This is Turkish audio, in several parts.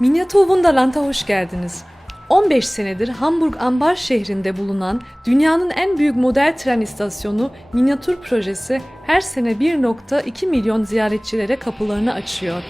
Minyatür Wunderland'a hoş geldiniz. 15 senedir Hamburg Ambar şehrinde bulunan dünyanın en büyük model tren istasyonu Minyatür projesi her sene 1.2 milyon ziyaretçilere kapılarını açıyor.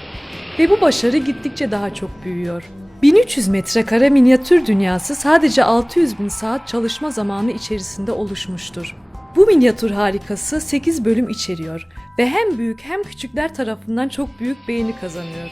Ve bu başarı gittikçe daha çok büyüyor. 1300 metrekare minyatür dünyası sadece 600 bin saat çalışma zamanı içerisinde oluşmuştur. Bu minyatür harikası 8 bölüm içeriyor ve hem büyük hem küçükler tarafından çok büyük beğeni kazanıyor.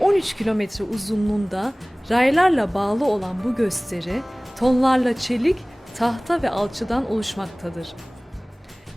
13 kilometre uzunluğunda raylarla bağlı olan bu gösteri tonlarla çelik, tahta ve alçıdan oluşmaktadır.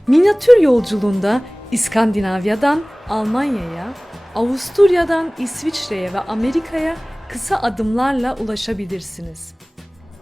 Minyatür yolculuğunda İskandinavya'dan Almanya'ya, Avusturya'dan İsviçre'ye ve Amerika'ya kısa adımlarla ulaşabilirsiniz.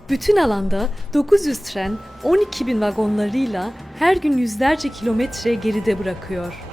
Bütün alanda 900 tren 12 bin vagonlarıyla her gün yüzlerce kilometre geride bırakıyor.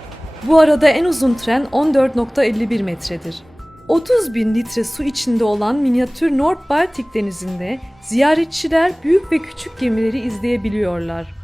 Bu arada en uzun tren 14.51 metredir. 30 bin litre su içinde olan minyatür North Baltic denizinde ziyaretçiler büyük ve küçük gemileri izleyebiliyorlar.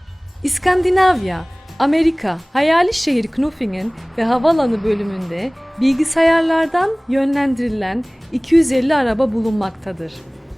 İskandinavya, Amerika, hayali şehir Knufingen ve havalanı bölümünde bilgisayarlardan yönlendirilen 250 araba bulunmaktadır.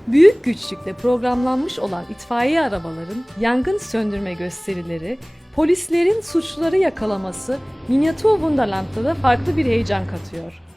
Büyük güçlükle programlanmış olan itfaiye arabaların yangın söndürme gösterileri, polislerin suçluları yakalaması Minyatür Wunderland'da da farklı bir heyecan katıyor.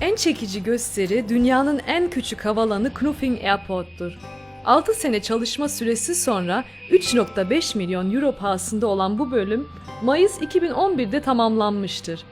En çekici gösteri dünyanın en küçük havalanı Knufing Airport'tur. 6 sene çalışma süresi sonra 3.5 milyon euro pahasında olan bu bölüm Mayıs 2011'de tamamlanmıştır.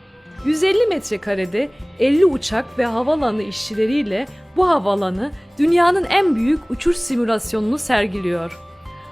150 metrekarede 50 uçak ve havalanı işçileriyle bu havalanı dünyanın en büyük uçuş simülasyonunu sergiliyor.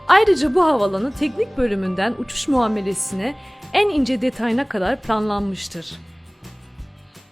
Ayrıca bu havalanı teknik bölümünden uçuş muamelesine en ince detayına kadar planlanmıştır.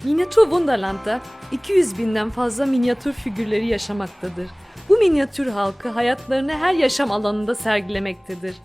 Minyatür Wunderland'da 200 binden fazla minyatür figürleri yaşamaktadır. Bu minyatür halkı hayatlarını her yaşam alanında sergilemektedir.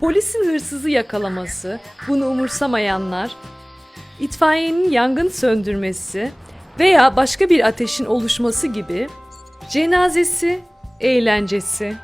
Polisin hırsızı yakalaması, bunu umursamayanlar, itfaiyenin yangın söndürmesi veya başka bir ateşin oluşması gibi cenazesi, eğlencesi,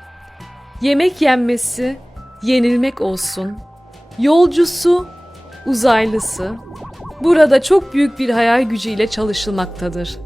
yemek yenmesi, yenilmek olsun, yolcusu, uzaylısı, Burada çok büyük bir hayal gücüyle çalışılmaktadır.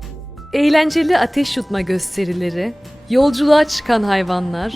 Eğlenceli ateş yutma gösterileri, yolculuğa çıkan hayvanlar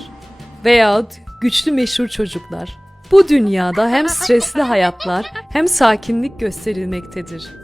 veyahut güçlü meşhur çocuklar. Bu dünyada hem stresli hayatlar hem sakinlik gösterilmektedir.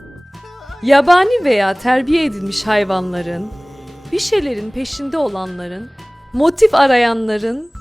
Yabani veya terbiye edilmiş hayvanların, bir şeylerin peşinde olanların, motif arayanların,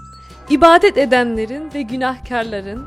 ibadet edenlerin ve günahkarların,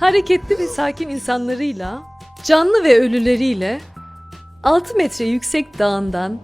hareketli ve sakin insanlarıyla Canlı ve ölüleriyle 6 metre yüksek dağından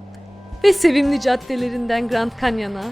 ve sevimli caddelerinden Grand Canyon'a,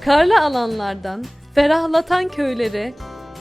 karlı alanlardan ferahlatan köylere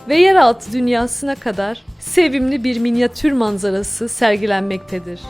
ve yeraltı dünyasına kadar sevimli bir minyatür manzarası sergilenmektedir.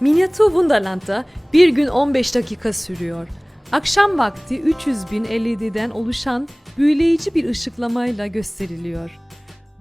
Minyatür Wunderland'da bir gün 15 dakika sürüyor. Akşam vakti 300 bin LED'den oluşan büyüleyici bir ışıklamayla gösteriliyor.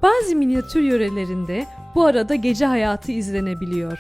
Bazı minyatür yörelerinde bu arada gece hayatı izlenebiliyor.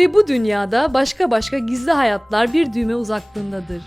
Ve bu dünyada başka başka gizli hayatlar bir düğme uzaklığındadır.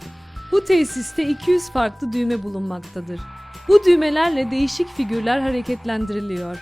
Bu tesiste 200 farklı düğme bulunmaktadır. Bu düğmelerle değişik figürler hareketlendiriliyor.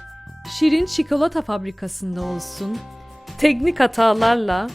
Şirin çikolata fabrikasında olsun, teknik hatalarla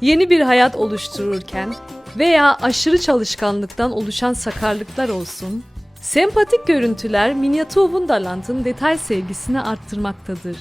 yeni bir hayat oluştururken veya aşırı çalışkanlıktan oluşan sakarlıklar olsun, Sempatik görüntüler Minyatür Wunderland'ın detay sevgisini arttırmaktadır.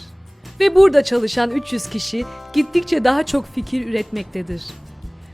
Ve burada çalışan 300 kişi gittikçe daha çok fikir üretmektedir.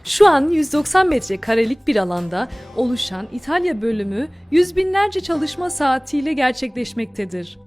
Şu an 190 metrekarelik bir alanda oluşan İtalya bölümü yüz binlerce çalışma saatiyle gerçekleşmektedir.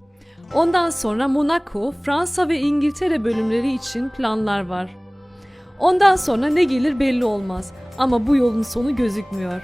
Ondan sonra Monaco, Fransa ve İngiltere bölümleri için planlar var. Ondan sonra ne gelir belli olmaz ama bu yolun sonu gözükmüyor.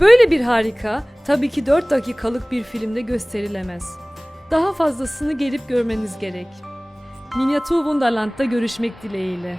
Böyle bir harika tabii ki 4 dakikalık bir filmde gösterilemez. Daha fazlasını gelip görmeniz gerek. Minyatür Wunderland'da görüşmek dileğiyle.